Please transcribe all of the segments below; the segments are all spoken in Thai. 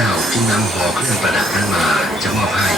จ้าจึงนำห่อเครื่องประดับนั้นมาจะมอบให้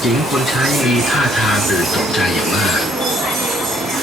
หญิงคนใช้มีท่าทางตื่นตกใจอย่างมาก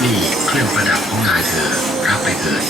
นี่เครื่องประดับของนายเธอรับไปเถิด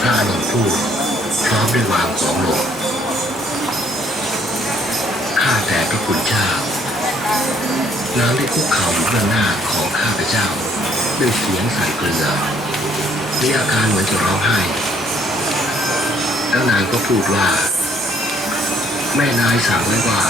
พระอนนท์พูดพร้อมด้วยวางของลงข้าแต่พระคุณเจ้านางได้คุกเข่าอยู่เบื้องหน้าของข้าพเจ้า ด้วยเสียงสั่นเกลือมีอาการเหมือนจะร้องไห้ แล้วนางก็พูดว่า แม่นายสั่งไว้ว่า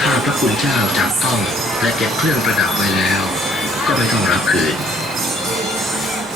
ถ้าพระคุณเจ้าจับต้องและเก็บเครื่องประดับไว้แล้ว ก็ไม่ต้องรับคืน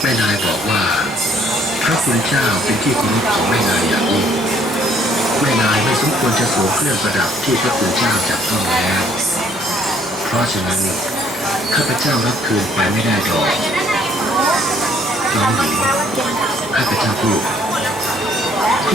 แม่นายบอกว่า พระคุณเจ้าเป็นที่เคารพของแม่นายอย่างยิ่งแม่นายไม่สมควรจะสวมเครื่องประดับที่พระคุณเจ้าจับต้องแล้ว เพราะฉะนั้นข้าพเจ้ารับคืนไปไม่ได้หรอกน้องหญิงข้าพเจ้าพูด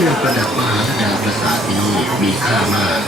เครื่องประดับมหาดาประสาทนี้มีค่ามาก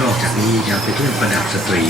นอกจากนี้ยังเป็นเครื่องประดับสตรี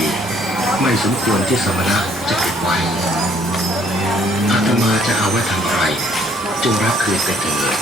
ไม่สมควรที่สมณะจะเก็บไว้อาตมาจะเอาไว้ทำอะไร จงรับคืนไปเถิด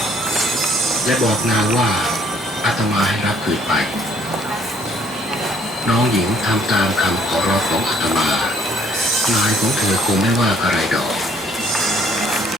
และบอกนางว่าอาตมาให้รับคืนไป น้องหญิงทำตามคำขอร้องของอาตมานายของเธอคงไม่ว่าอะไรดอก